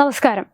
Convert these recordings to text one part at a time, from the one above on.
നമസ്കാരം.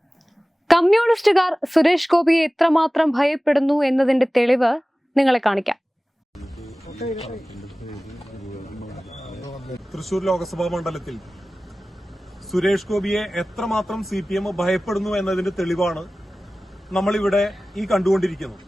കമ്മ്യൂണിസ്റ്റുകാർ സുരേഷ് ഗോപിയെ എത്രമാത്രം ഭയപ്പെടുന്നു എന്നതിന്റെ തെളിവ് നിങ്ങളെ കാണിക്കാം. തൃശൂർ ലോക്സഭാ മണ്ഡലത്തിൽ സുരേഷ് ഗോപിയെ എത്രമാത്രം സി പി എം ഭയപ്പെടുന്നു എന്നതിന്റെ തെളിവാണ് നമ്മളിവിടെ ഈ കണ്ടുകൊണ്ടിരിക്കുന്നത്.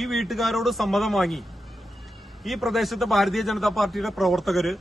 ഈ വീട്ടുകാരോട് സമ്മതം വാങ്ങി ഈ പ്രദേശത്തെ ഭാരതീയ ജനതാ പാർട്ടിയുടെ പ്രവർത്തകര്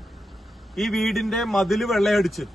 ഈ വീടിന്റെ മതിൽ വെള്ളയടിച്ച്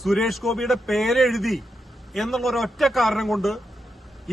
സുരേഷ് ഗോപിയുടെ പേരെഴുതി എന്നുള്ള ഒരൊറ്റ കാരണം കൊണ്ട്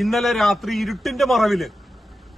ഇന്നലെ രാത്രി ഇരുട്ടിന്റെ മറവിൽ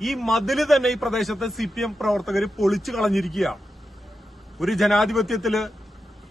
ഈ മതിൽ തന്നെ ഈ പ്രദേശത്തെ സി പി എം പ്രവർത്തകർ പൊളിച്ചു കളഞ്ഞിരിക്കുകയാണ്. ഒരു ജനാധിപത്യത്തിൽ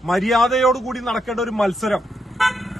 മര്യാദയോടുകൂടി നടക്കേണ്ട ഒരു മത്സരം.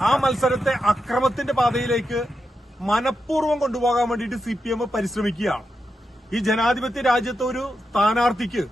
ആ മത്സരത്തെ അക്രമത്തിന്റെ പാതയിലേക്ക് മനഃപൂർവം കൊണ്ടുപോകാൻ വേണ്ടിയിട്ട് സി പി എം പരിശ്രമിക്കുകയാണ്. ഈ ജനാധിപത്യ രാജ്യത്തെ ഒരു സ്ഥാനാർത്ഥിക്ക്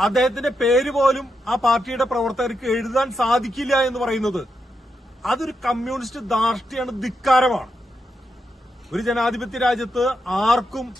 അദ്ദേഹത്തിന്റെ പേര് പോലും ആ പാർട്ടിയുടെ പ്രവർത്തകർക്ക് എഴുതാൻ സാധിക്കില്ല എന്ന് പറയുന്നത് അതൊരു കമ്മ്യൂണിസ്റ്റ് ധാർഷ്ട്യാണ് ധിക്കാരമാണ്. ഒരു ജനാധിപത്യ രാജ്യത്ത് ആർക്കും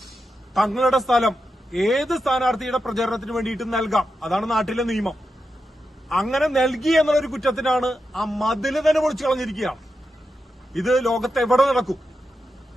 തങ്ങളുടെ സ്ഥലം ഏത് സ്ഥാനാർത്ഥിയുടെ പ്രചരണത്തിന് വേണ്ടിയിട്ട് നൽകാം. അതാണ് നാട്ടിലെ നിയമം. അങ്ങനെ നൽകി എന്നുള്ള ഒരു കുറ്റത്തിനാണ് ആ മതിൽ തന്നെ പൊളിച്ചു കളഞ്ഞിരിക്കുകയാണ്. ഇത് ലോകത്ത് എവിടെ നടക്കും?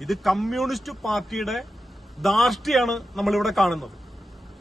ഇത് കമ്മ്യൂണിസ്റ്റ് പാർട്ടിയുടെ ധാർഷ്ട്യാണ് നമ്മളിവിടെ കാണുന്നത്.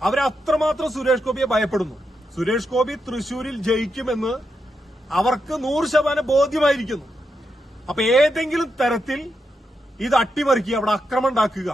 അവരത്രമാത്രം സുരേഷ് ഗോപിയെ ഭയപ്പെടുന്നു. സുരേഷ് ഗോപി തൃശൂരിൽ ജയിക്കുമെന്ന് അവർക്ക് നൂറ് ശതമാനം ബോധ്യമായിരിക്കുന്നു. അപ്പൊ ഏതെങ്കിലും തരത്തിൽ ഇത് അട്ടിമറിക്കുക അവിടെ അക്രമം ഉണ്ടാക്കുക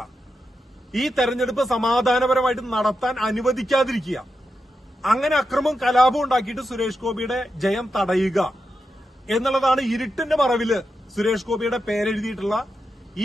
ഈ തെരഞ്ഞെടുപ്പ് സമാധാനപരമായിട്ട് നടത്താൻ അനുവദിക്കാതിരിക്കുക. അങ്ങനെ അക്രമം കലാപം ഉണ്ടാക്കിയിട്ട് സുരേഷ് ഗോപിയുടെ ജയം തടയുക എന്നുള്ളതാണ് ഇരുട്ടിന്റെ മറവിൽ സുരേഷ് ഗോപിയുടെ പേരെഴുതിയിട്ടുള്ള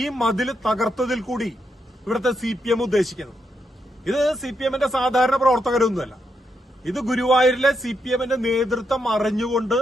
ഈ മതിൽ തകർത്തതിൽ കൂടി ഇവിടുത്തെ സി പി എം ഉദ്ദേശിക്കുന്നത്. ഇത് സി പി എമ്മിന്റെ സാധാരണ പ്രവർത്തകരൊന്നുമല്ല. ഇത് ഗുരുവായൂരിലെ സി പി എമ്മിന്റെ നേതൃത്വം അറിഞ്ഞുകൊണ്ട്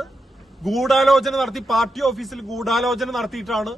ഗൂഢാലോചന നടത്തി പാർട്ടി ഓഫീസിൽ ഗൂഢാലോചന നടത്തിയിട്ടാണ്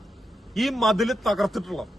ഈ മതിൽ തകർത്തിട്ടുള്ളത്.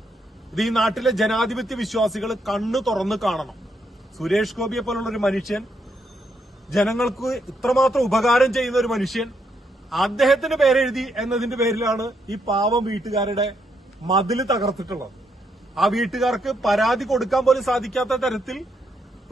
ഇത് ഈ നാട്ടിലെ ജനാധിപത്യ വിശ്വാസികൾ കണ്ണു തുറന്ന് കാണണം. സുരേഷ് ഗോപിയെ പോലുള്ള ഒരു മനുഷ്യൻ ജനങ്ങൾക്ക് ഇത്രമാത്രം ഉപകാരം ചെയ്യുന്ന ഒരു മനുഷ്യൻ അദ്ദേഹത്തിന്റെ പേരെഴുതി എന്നതിന്റെ പേരിലാണ് ഈ പാവം വീട്ടുകാരുടെ മതിൽ തകർത്തിട്ടുള്ളത്. ആ വീട്ടുകാർക്ക് പരാതി കൊടുക്കാൻ പോലും സാധിക്കാത്ത തരത്തിൽ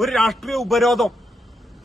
ഒരു രാഷ്ട്രീയ ഉപരോധം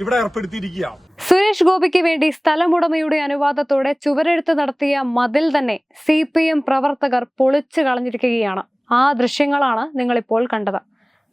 ഇവിടെ ഏർപ്പെടുത്തിയിരിക്കുകയാണ്. സുരേഷ് ഗോപിക്ക് വേണ്ടി സ്ഥലമുടമയുടെ അനുവാദത്തോടെ ചുവരെഴുത്ത് നടത്തിയ മതിൽ തന്നെ സി പി എം പ്രവർത്തകർ പൊളിച്ചു കളഞ്ഞിരിക്കുകയാണ്. ആ ദൃശ്യങ്ങളാണ് നിങ്ങളിപ്പോൾ കണ്ടത്.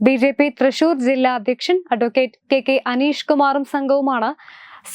ബി ജെ പി തൃശൂർ ജില്ലാ അധ്യക്ഷൻ അഡ്വക്കേറ്റ് കെ കെ അനീഷ് കുമാറും സംഘവുമാണ്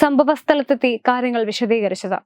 സംഭവസ്ഥലത്തെത്തി കാര്യങ്ങൾ വിശദീകരിച്ചത്.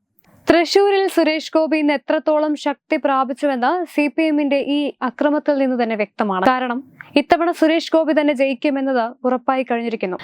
തൃശൂരിൽ സുരേഷ് ഗോപി ഇന്ന് എത്രത്തോളം ശക്തി പ്രാപിച്ചുവെന്ന് സി പി എമ്മിന്റെ ഈ അക്രമത്തിൽ നിന്ന് തന്നെ വ്യക്തമാണ്. കാരണം ഇത്തവണ സുരേഷ് ഗോപി തന്നെ ജയിക്കുമെന്നത് ഉറപ്പായി കഴിഞ്ഞിരിക്കുന്നു.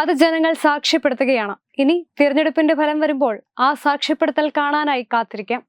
അത് ജനങ്ങൾ സാക്ഷ്യപ്പെടുത്തുകയാണ്. ഇനി തിരഞ്ഞെടുപ്പിന്റെ ഫലം വരുമ്പോൾ ആ സാക്ഷ്യപ്പെടുത്തൽ കാണാനായി കാത്തിരിക്കാം.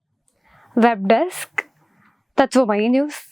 Web desk Tatwamayi news.